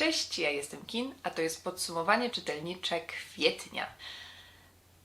Cześć, ja jestem Kin, a to jest podsumowanie czytelnicze kwietnia.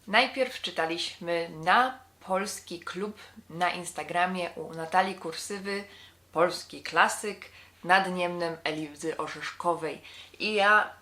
Najpierw czytaliśmy na Polski Klub na Instagramie u Natalii Kursywy Polski Klasyk nad Niemnem Elizy Orzeszkowej. I ja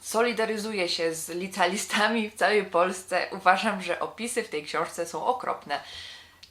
solidaryzuję się z licealistami w całej Polsce. Uważam, że opisy w tej książce są okropne.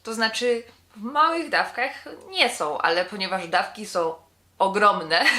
To znaczy, w małych dawkach nie są, ale ponieważ dawki są ogromne,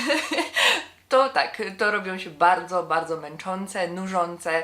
to tak, to robią się bardzo, bardzo męczące, nużące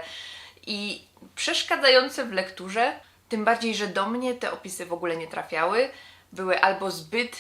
i przeszkadzające w lekturze. Tym bardziej, że do mnie te opisy w ogóle nie trafiały. Były albo zbyt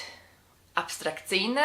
abstrakcyjne,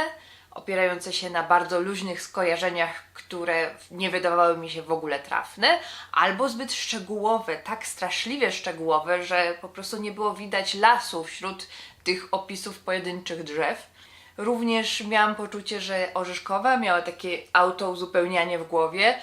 opierające się na bardzo luźnych skojarzeniach, które nie wydawały mi się w ogóle trafne, albo zbyt szczegółowe, tak straszliwie szczegółowe, że po prostu nie było widać lasu wśród tych opisów pojedynczych drzew. Również miałam poczucie, że Orzeszkowa miała takie autouzupełnianie w głowie.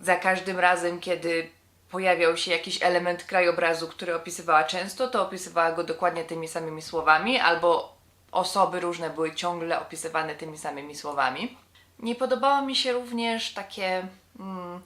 Za każdym razem, kiedy pojawiał się jakiś element krajobrazu, który opisywała często, to opisywała go dokładnie tymi samymi słowami, albo osoby różne były ciągle opisywane tymi samymi słowami. Nie podobało mi się również takie mm,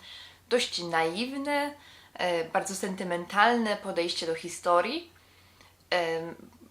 dość naiwne, e, bardzo sentymentalne podejście do historii,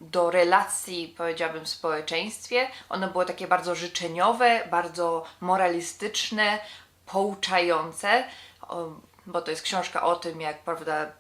do relacji, powiedziałabym, w społeczeństwie. Ono było takie bardzo życzeniowe, bardzo moralistyczne, pouczające, bo to jest książka o tym, jak prawda,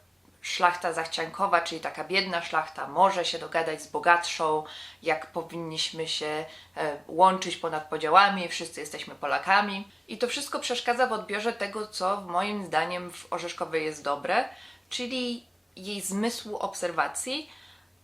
szlachta zachciankowa, czyli taka biedna szlachta, może się dogadać z bogatszą, jak powinniśmy się e, łączyć ponad podziałami, wszyscy jesteśmy Polakami. I to wszystko przeszkadza w odbiorze tego, co moim zdaniem w Orzeszkowej jest dobre, czyli jej zmysłu obserwacji,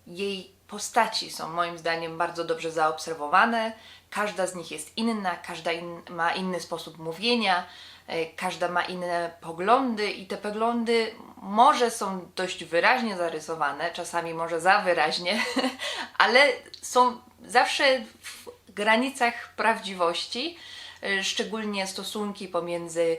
jej postaci są moim zdaniem bardzo dobrze zaobserwowane. Każda z nich jest inna, każda in, ma inny sposób mówienia, e, każda ma inne poglądy i te poglądy może są dość wyraźnie zarysowane, czasami może za wyraźnie, ale są zawsze w granicach prawdziwości, e, szczególnie stosunki pomiędzy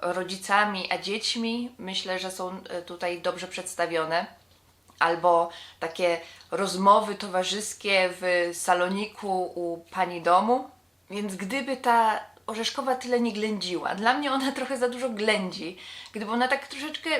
rodzicami a dziećmi. Myślę, że są e, tutaj dobrze przedstawione albo takie rozmowy towarzyskie w saloniku u pani domu. Więc gdyby ta Orzeszkowa tyle nie ględziła, dla mnie ona trochę za dużo ględzi, gdyby ona tak troszeczkę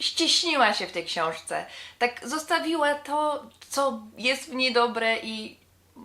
ścieśniła się w tej książce, tak zostawiła to, co jest w niej dobre i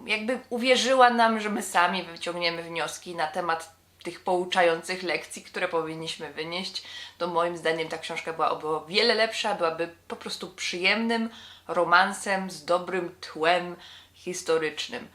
jakby uwierzyła nam, że my sami wyciągniemy wnioski na temat tych pouczających lekcji, które powinniśmy wynieść, to moim zdaniem ta książka byłaby o wiele lepsza, byłaby po prostu przyjemnym romansem z dobrym tłem historycznym.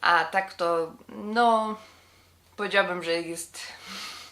A tak to, no, powiedziałabym, że jest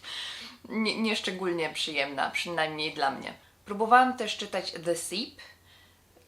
nie, nieszczególnie przyjemna, przynajmniej dla mnie. Próbowałam też czytać The Seep.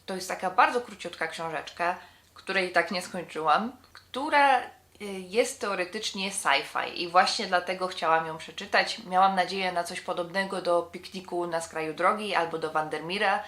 To jest taka bardzo króciutka książeczka, której tak nie skończyłam, która jest teoretycznie sci-fi i właśnie dlatego chciałam ją przeczytać. Miałam nadzieję na coś podobnego do Pikniku na skraju drogi albo do Vandermeera.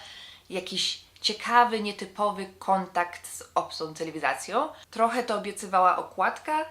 Jakiś ciekawy, nietypowy kontakt z obcą cywilizacją. Trochę to obiecywała okładka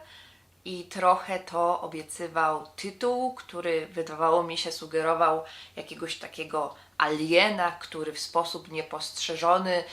i trochę to obiecywał tytuł, który wydawało mi się sugerował jakiegoś takiego aliena, który w sposób niepostrzeżony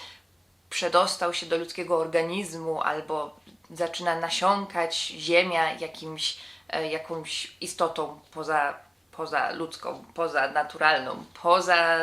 przedostał się do ludzkiego organizmu albo zaczyna nasiąkać ziemia jakimś, e, jakąś istotą poza, poza ludzką, poza naturalną, poza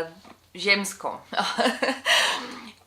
ziemską.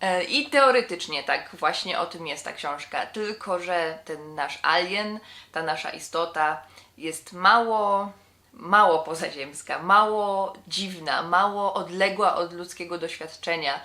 E, I teoretycznie tak właśnie o tym jest ta książka, tylko że ten nasz alien, ta nasza istota jest mało, mało pozaziemska, mało dziwna, mało odległa od ludzkiego doświadczenia.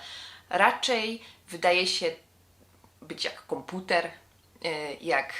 Raczej wydaje się być jak komputer, e, jak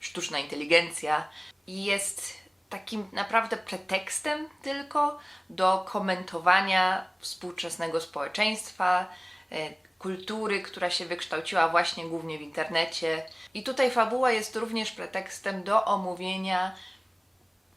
sztuczna inteligencja i jest takim naprawdę pretekstem tylko do komentowania współczesnego społeczeństwa, e, kultury, która się wykształciła właśnie głównie w internecie. I tutaj fabuła jest również pretekstem do omówienia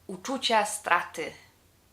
uczucia straty,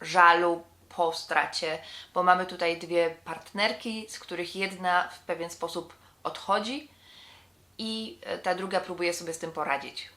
żalu po stracie, bo mamy tutaj dwie partnerki, z których jedna w pewien sposób odchodzi i e, ta druga próbuje sobie z tym poradzić.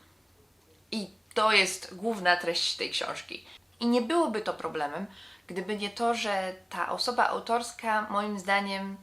I to jest główna treść tej książki. I nie byłoby to problemem, gdyby nie to, że ta osoba autorska, moim zdaniem,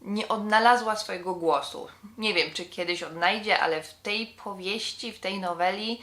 nie odnalazła swojego głosu. Nie wiem, czy kiedyś odnajdzie, ale w tej powieści, w tej noweli,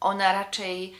ona raczej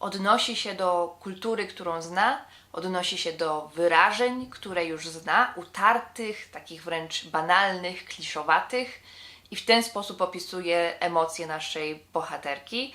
odnosi się do kultury, którą zna, odnosi się do wyrażeń, które już zna, utartych, takich wręcz banalnych, kliszowatych, i w ten sposób opisuje emocje naszej bohaterki.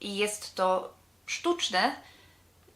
I jest to sztuczne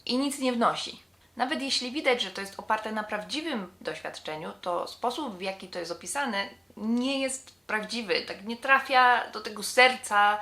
i nic nie wnosi. Nawet jeśli widać, że to jest oparte na prawdziwym doświadczeniu, to sposób, w jaki to jest opisane, nie jest prawdziwy, tak nie trafia do tego serca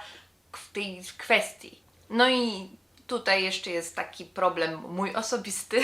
w tej kwestii. No i tutaj jeszcze jest taki problem mój osobisty,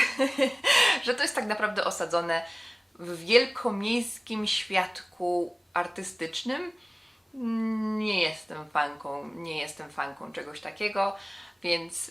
że to jest tak naprawdę osadzone w wielkomiejskim świadku artystycznym. Nie jestem fanką, nie jestem fanką czegoś takiego, więc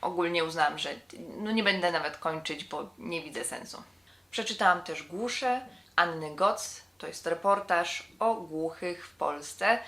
ogólnie uznałam, że no nie będę nawet kończyć, bo nie widzę sensu. Przeczytałam też Głusze Anny Goc. To jest reportaż o głuchych w Polsce.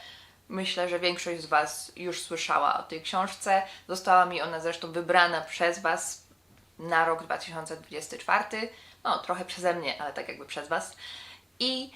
Myślę, że większość z Was już słyszała o tej książce. Została mi ona zresztą wybrana przez Was na rok 2024. No, trochę przeze mnie, ale tak jakby przez Was. I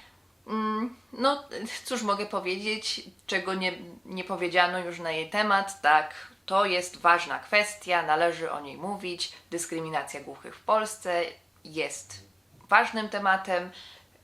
mm, no, cóż mogę powiedzieć, czego nie, nie powiedziano już na jej temat. Tak, to jest ważna kwestia, należy o niej mówić. Dyskryminacja głuchych w Polsce jest ważnym tematem.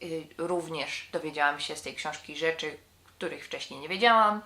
Y, Również dowiedziałam się z tej książki rzeczy, których wcześniej nie wiedziałam.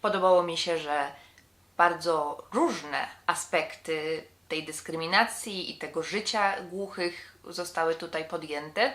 Podobało mi się, że bardzo różne aspekty tej dyskryminacji i tego życia głuchych zostały tutaj podjęte.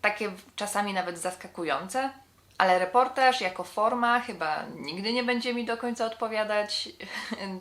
Takie czasami nawet zaskakujące, ale reportaż jako forma chyba nigdy nie będzie mi do końca odpowiadać.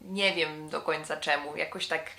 nie wiem do końca czemu. Jakoś tak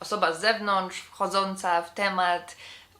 osoba z zewnątrz, wchodząca w temat,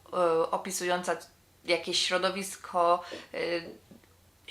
y, opisująca jakieś środowisko, y,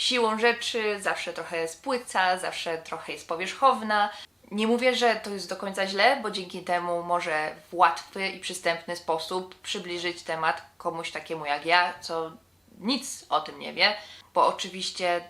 siłą rzeczy zawsze jest spłyca, zawsze trochę jest powierzchowna. Nie mówię, że to jest do końca źle, bo dzięki temu może w łatwy i przystępny sposób przybliżyć temat komuś takiemu jak ja, co nic o tym nie wie, bo oczywiście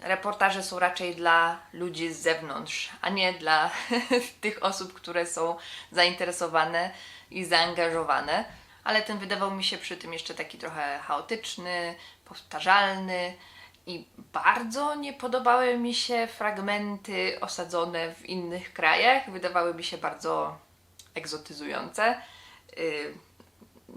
reportaże są raczej dla ludzi z zewnątrz, a nie dla tych osób, które są zainteresowane i zaangażowane. Ale ten wydawał mi się przy tym jeszcze taki trochę chaotyczny, powtarzalny i bardzo nie podobały mi się fragmenty osadzone w innych krajach. Wydawały mi się bardzo egzotyzujące. Yy,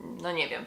no nie wiem.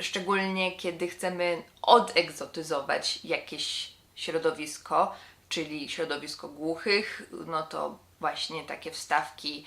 Szczególnie kiedy chcemy odegzotyzować jakieś środowisko, czyli środowisko głuchych, no to właśnie takie wstawki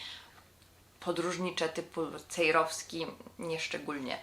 podróżnicze typu cejrowski nieszczególnie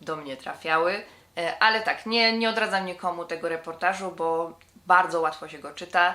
do mnie trafiały. E, Ale tak, nie, nie odradzam nikomu tego reportażu, bo bardzo łatwo się go czyta.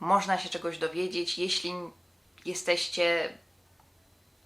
Można się czegoś dowiedzieć. Jeśli jesteście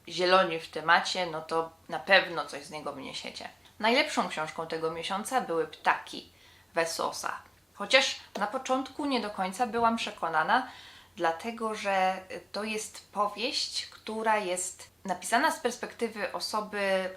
zieloni w temacie, no to na pewno coś z niego wyniesiecie. Najlepszą książką tego miesiąca były Ptaki Wesosa. Chociaż na początku nie do końca byłam przekonana, dlatego że to jest powieść, która jest napisana z perspektywy osoby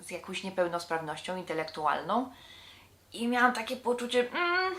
z jakąś niepełnosprawnością intelektualną i miałam takie poczucie, mm,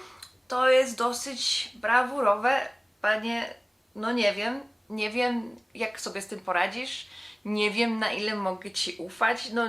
to jest dosyć brawurowe, panie, no nie wiem, nie wiem jak sobie z tym poradzisz, nie wiem na ile mogę Ci ufać, no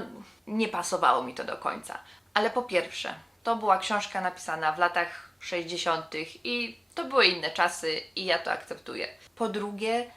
nie pasowało mi to do końca. Ale po pierwsze, to była książka napisana w latach 60. i to były inne czasy i ja to akceptuję. Po drugie,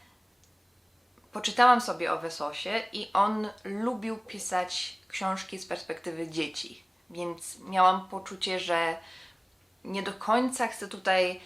poczytałam sobie o Wesosie i on lubił pisać książki z perspektywy dzieci, więc miałam poczucie, że nie do końca chcę tutaj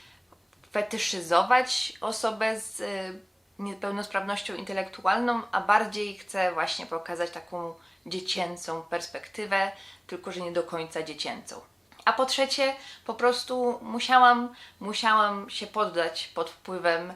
fetyszyzować osobę z y, niepełnosprawnością intelektualną, a bardziej chcę właśnie pokazać taką dziecięcą perspektywę, tylko że nie do końca dziecięcą. A po trzecie, po prostu musiałam, musiałam się poddać pod wpływem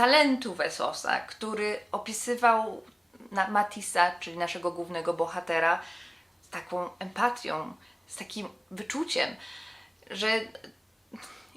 talentu Wesosa, który opisywał Matisa, czyli naszego głównego bohatera, z taką empatią, z takim wyczuciem, że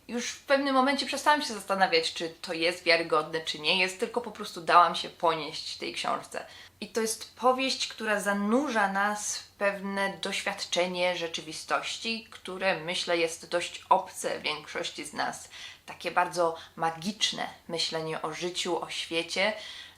już w pewnym momencie przestałam się zastanawiać, czy to jest wiarygodne, czy nie jest, tylko po prostu dałam się ponieść tej książce. I to jest powieść, która zanurza nas w pewne doświadczenie rzeczywistości, które myślę jest dość obce większości z nas. Takie bardzo magiczne myślenie o życiu, o świecie,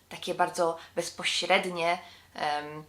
takie bardzo bezpośrednie. em,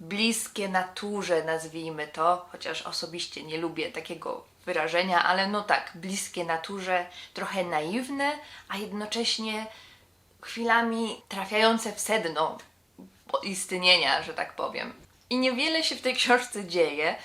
bliskie naturze, nazwijmy to, chociaż osobiście nie lubię takiego wyrażenia, ale no tak, bliskie naturze, trochę naiwne, a jednocześnie chwilami trafiające w sedno istnienia, że tak powiem. I niewiele się w tej książce dzieje,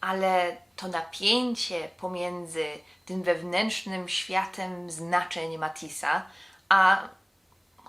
ale to napięcie pomiędzy tym wewnętrznym światem znaczeń Matisa, a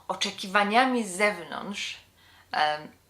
oczekiwaniami z zewnątrz,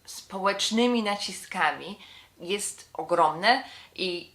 społecznymi naciskami jest ogromne i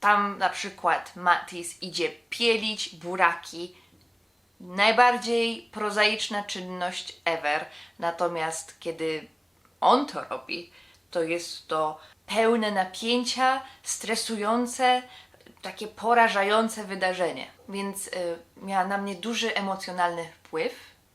tam na przykład Matis idzie pielić buraki. Najbardziej prozaiczna czynność ever. Natomiast kiedy on to robi, to jest to pełne napięcia, stresujące, takie porażające wydarzenie. Więc y, miała na mnie duży emocjonalny wpływ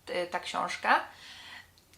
y, ta książka.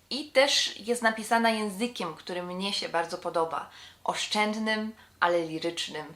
I też jest napisana językiem, który mnie się bardzo podoba. Oszczędnym, ale lirycznym.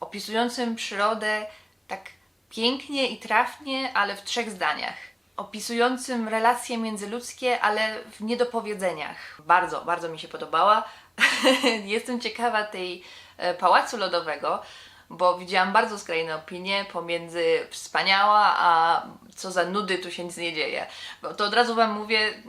Opisującym przyrodę tak pięknie i trafnie, ale w trzech zdaniach. Opisującym relacje międzyludzkie, ale w niedopowiedzeniach. Bardzo, bardzo mi się podobała. Jestem ciekawa tej e, pałacu lodowego, bo widziałam bardzo skrajne opinie pomiędzy wspaniała, a co za nudy, tu się nic nie dzieje. Bo to od razu Wam mówię,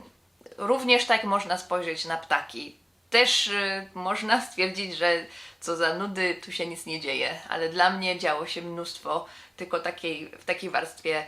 również tak można spojrzeć na ptaki. Też y, można stwierdzić, że co za nudy, tu się nic nie dzieje, ale dla mnie działo się mnóstwo, tylko takiej, w takiej warstwie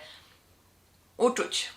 uczuć.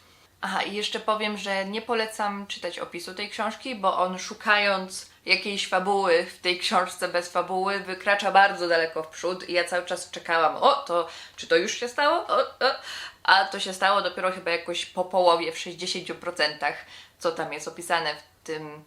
Aha, i jeszcze powiem, że nie polecam czytać opisu tej książki, bo on szukając jakiejś fabuły w tej książce bez fabuły wykracza bardzo daleko w przód i ja cały czas czekałam, o, to czy to już się stało? O, o. A to się stało dopiero chyba jakoś po połowie, w 60%, co tam jest opisane w tym,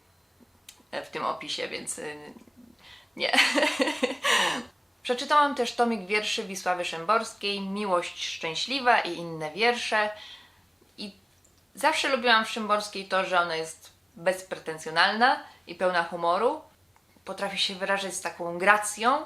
w tym opisie, więc y, nie. Przeczytałam też tomik wierszy Wisławy Szymborskiej, Miłość Szczęśliwa i inne wiersze. I zawsze lubiłam w Szymborskiej to, że ona jest bezpretensjonalna i pełna humoru. Potrafi się wyrażać z taką gracją,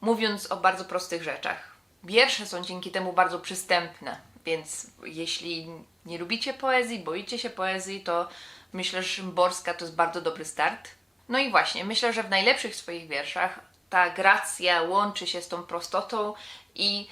mówiąc o bardzo prostych rzeczach. Wiersze są dzięki temu bardzo przystępne, więc jeśli nie lubicie poezji, boicie się poezji, to myślę, że Szymborska to jest bardzo dobry start. No i właśnie, myślę, że w najlepszych swoich wierszach ta gracja łączy się z tą prostotą i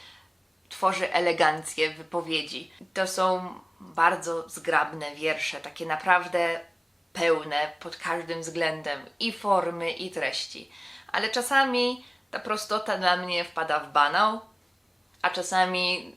tworzy elegancję wypowiedzi. To są bardzo zgrabne wiersze, takie naprawdę pełne pod każdym względem i formy, i treści. Ale czasami ta prostota dla mnie wpada w banał, a czasami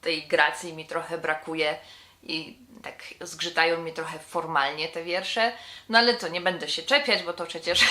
tej gracji mi trochę brakuje i tak zgrzytają mi trochę formalnie te wiersze. No ale to nie będę się czepiać, bo to przecież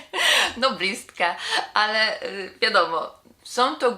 noblistka, ale y, wiadomo, są to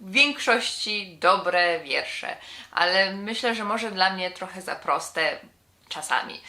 w większości dobre wiersze, ale myślę, że może dla mnie trochę za proste czasami.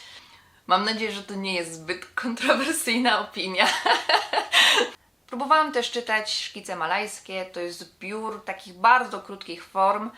Mam nadzieję, że to nie jest zbyt kontrowersyjna opinia. Próbowałam też czytać szkice malajskie. To jest zbiór takich bardzo krótkich form,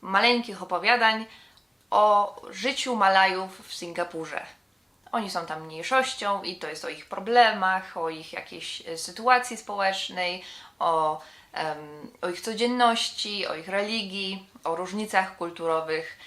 maleńkich opowiadań o życiu Malajów w Singapurze. Oni są tam mniejszością i to jest o ich problemach, o ich jakiejś e, sytuacji społecznej, o, em, o ich codzienności, o ich religii, o różnicach kulturowych.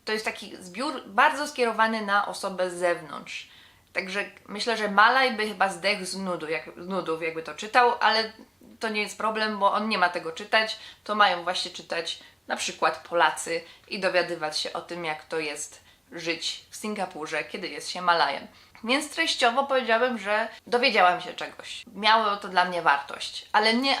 To jest taki zbiór bardzo skierowany na osobę z zewnątrz. Także myślę, że Malaj by chyba zdechł z, nudu, jak, z nudów, jakby to czytał, ale to nie jest problem, bo on nie ma tego czytać. To mają właśnie czytać na przykład Polacy i dowiadywać się o tym, jak to jest żyć w Singapurze, kiedy jest się Malajem. Więc treściowo powiedziałabym, że dowiedziałam się czegoś. Miało to dla mnie wartość, ale nie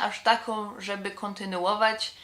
aż taką, żeby kontynuować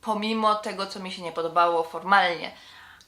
pomimo tego, co mi się nie podobało formalnie.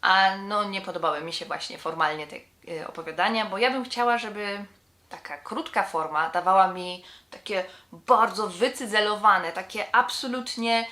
A no, nie podobały mi się właśnie formalnie te y, opowiadania, bo ja bym chciała, żeby taka krótka forma dawała mi takie bardzo wycyzelowane, takie absolutnie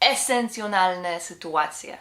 esencjonalne sytuacje.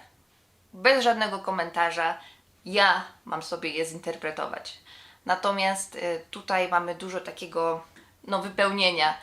Bez żadnego komentarza, ja mam sobie je zinterpretować. Natomiast y, tutaj mamy dużo takiego no, wypełnienia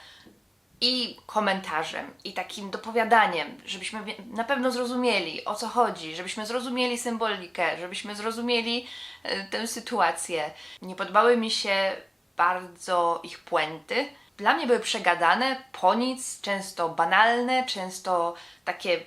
i komentarzem, i takim dopowiadaniem, żebyśmy na pewno zrozumieli o co chodzi, żebyśmy zrozumieli symbolikę, żebyśmy zrozumieli y, tę sytuację. Nie podobały mi się bardzo ich puenty. Dla mnie były przegadane, po nic, często banalne, często takie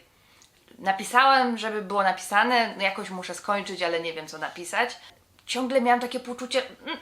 napisałam, żeby było napisane, no jakoś muszę skończyć, ale nie wiem co napisać. Ciągle miałam takie poczucie, mm,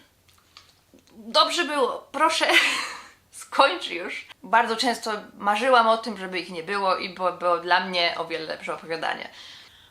dobrze było, proszę, skończ już. Bardzo często marzyłam o tym, żeby ich nie było i było, było dla mnie o wiele lepsze opowiadanie.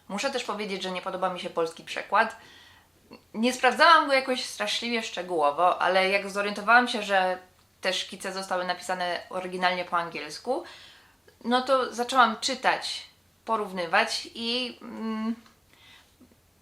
Muszę też powiedzieć, że nie podoba mi się polski przekład. Nie sprawdzałam go jakoś straszliwie szczegółowo, ale jak zorientowałam się, że te szkice zostały napisane oryginalnie po angielsku, no to zaczęłam czytać, porównywać i mm,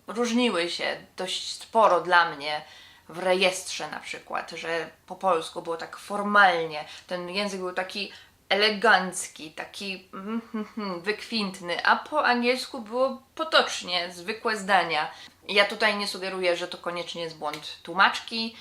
różniły się dość sporo dla mnie w rejestrze na przykład, że po polsku było tak formalnie, ten język był taki elegancki, taki mm, mm, mm, wykwintny, a po angielsku było potocznie, zwykłe zdania. Ja tutaj nie sugeruję, że to koniecznie jest błąd tłumaczki.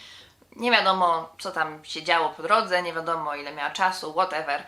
Nie wiadomo, co tam się działo po drodze, nie wiadomo, ile miała czasu, whatever.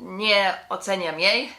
Nie oceniam jej,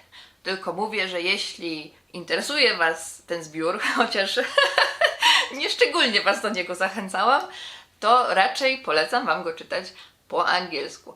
tylko mówię, że jeśli interesuje Was ten zbiór, chociaż nie szczególnie Was do niego zachęcałam, to raczej polecam Wam go czytać po angielsku.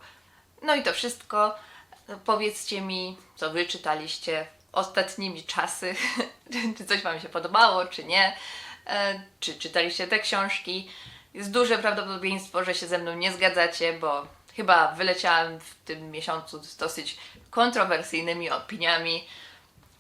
No i to wszystko. Powiedzcie mi, co Wy czytaliście ostatnimi czasy, czy coś Wam się podobało, czy nie, E, czy czytaliście te książki. Jest duże prawdopodobieństwo, że się ze mną nie zgadzacie, bo chyba wyleciałam w tym miesiącu z dosyć kontrowersyjnymi opiniami.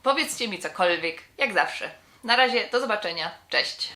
Powiedzcie mi cokolwiek, jak zawsze. Na razie, do zobaczenia, cześć!